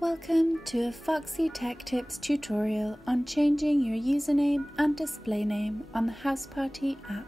Welcome to a Foxy Tech Tips tutorial on changing your username and display name on the Houseparty app.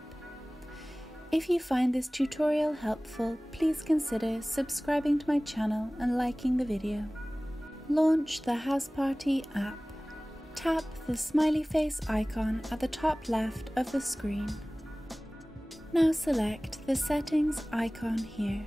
If you find this tutorial helpful, please consider subscribing to my channel and liking the video. Launch the Houseparty app. Tap the smiley face icon at the top left of the screen. Now select the settings icon here.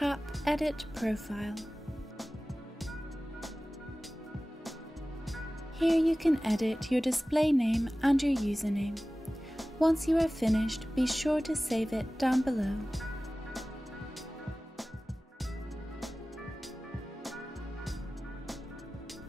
Tap Edit Profile. Here you can edit your display name and your username. Once you are finished, be sure to save it down below.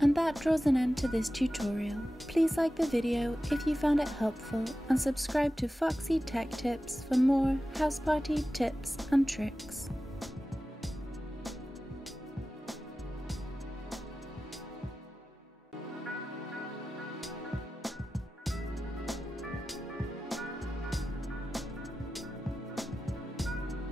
And that draws an end to this tutorial. Please like the video if you found it helpful and subscribe to Foxy Tech Tips for more Houseparty tips and tricks.